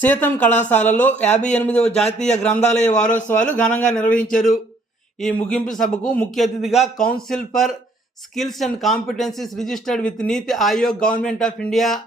సీతం కళాశాలలో యాభై ఎనిమిదవ జాతీయ గ్రంథాలయ వారోత్సవాలు ఘనంగా నిర్వహించారు. ఈ ముగింపు సభకు ముఖ్య అతిథిగా council for skills and competencies registered with Niti Aayog government of India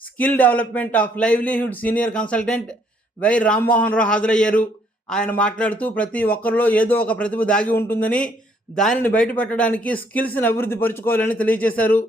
skill development of livelihood senior consultant Y Rammohan Rao హాజరయ్యారు. ఆయన మాట్లాడుతూ ప్రతి ఒక్కరిలో ఏదో ఒక ప్రతిభ దాగి ఉంటుందని దానిని బయటపెట్టడానికి స్కిల్స్ని అభివృద్ధి పరుచుకోవాలని తెలియజేశారు.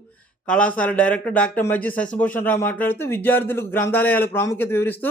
కళాశాల డైరెక్టర్ డాక్టర్ మజ్జి శశిభూషణ్ రావు మాట్లాడుతూ విద్యార్థులకు గ్రంథాలయాల ప్రాముఖ్యత వివరిస్తూ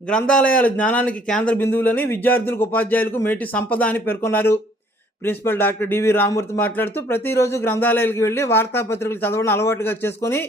గ్రంథాలయాలు జ్ఞానానికి కేంద్ర బిందువులని విద్యార్థులకు ఉపాధ్యాయులకు మేటి సంపద అని పేర్కొన్నారు. ప్రిన్సిపల్ డాక్టర్ డివి రామూర్తి మాట్లాడుతూ ప్రతిరోజు గ్రంథాలయాలకు వెళ్ళి వార్తాపత్రికలు చదవడం అలవాటుగా చేసుకొని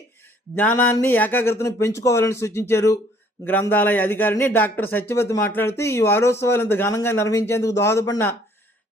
జ్ఞానాన్ని ఏకాగ్రతను పెంచుకోవాలని సూచించారు. గ్రంథాలయ అధికారిని డాక్టర్ సత్యవతి మాట్లాడుతూ ఈ వారోత్సవాలు ఇంత ఘనంగా నిర్వహించేందుకు దోహదపడిన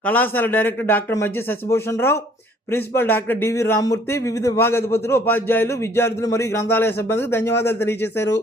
కళాశాల డైరెక్టర్ డాక్టర్ మధ్య శశిభూషణ్ రావు ప్రిన్సిపల్ డాక్టర్ డివి రామ్మూర్తి వివిధ విభాగ అధిపతులు ఉపాధ్యాయులు విద్యార్థులు మరియు గ్రంథాలయ సిబ్బందికి ధన్యవాదాలు తెలియజేశారు.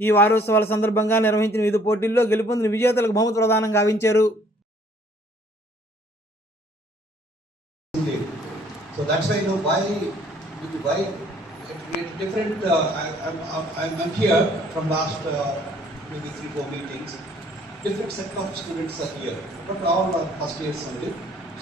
ఈ వారోత్సవాల సందర్భంగా నిర్వహించిన వివిధ పోటీల్లో గెలుపొందిన విజేతలకు బహుమతి ప్రధానం గావించారు. So that's I know why with why different I'm here from last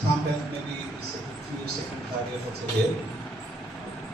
Sometimes maybe a few second years also there.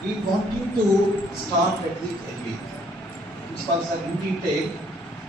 We want you to start at the early. Principal sir in detail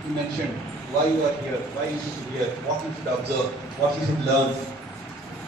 you mentioned why you are here, why you should be here, what you should observe, what you should learn.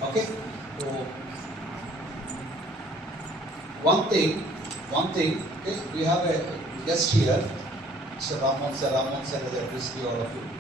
Okay? So one thing, one thing, okay, we have a guest here, Mr. Raman sir, Raman sir has addressed all of you.